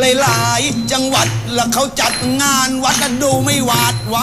หลายจังหวัดแล้วเขาจัดงานวัดดูไม่หวาดไหว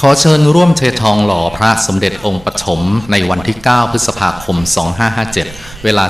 ขอเชิญร่วมเททองหล่อพระสมเด็จองค์ปฐมในวันที่ 9 พฤษภาคม 2557 เวลา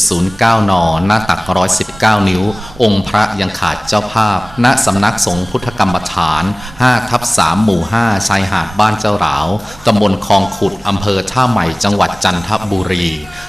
17.09 น หน้าตัก 119 นิ้ว องค์พระยังขาดเจ้าภาพ ณ สำนักสงฆ์พุทธกรรมฐาน 5 ทับ 3 หมู่ 5 ชายหาดบ้านเจ้าหลาว ตำบลคลองขุด อำเภอท่าใหม่ จังหวัดจันทบุรี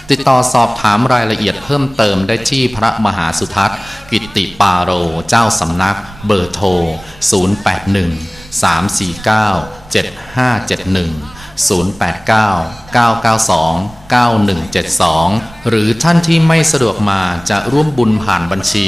ติดต่อสอบถามรายละเอียดเพิ่มเติมได้ที่พระมหาสุทัศน์ กิตติปาโร เจ้าสำนัก เบอร์โทร 081 349 7571 089 992 9172 หรือท่านที่ไม่สะดวกมาจะร่วมบุญผ่านบัญชี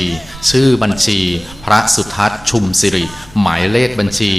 ชื่อบัญชี พระสุทัศน์ชุมสิริ หมายเลขบัญชี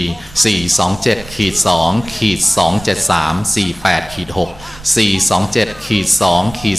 427ขีด2ขีด273 48ขีด6 427ขีด2ขีด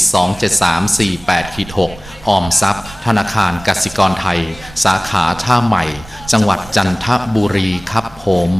273 48ขีด6ออมทรัพย์ ธนาคารกสิกรไทย สาขาท่าใหม่ จังหวัดจันทบุรีครับผม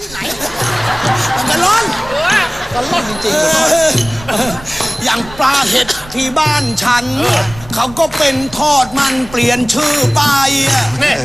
กะล่อน ตลอดจริงๆเลยอย่างปลาเห็ดที่บ้านฉัน เขาก็เป็นทอดมันเปลี่ยนชื่อไปอะเนี่ย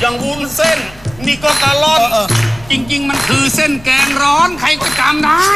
อย่างวุ้นเส้น นี่ก็กะล่อนเออ จริง ๆ มันคือเส้นแกงร้อนใครก็จำได้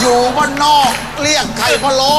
อยู่บ้านนอกเรียกไข่พะโล้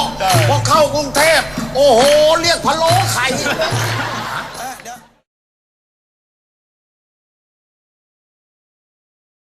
พอเข้ากรุงเทพ โอ้โห เรียกพะโล้ไข่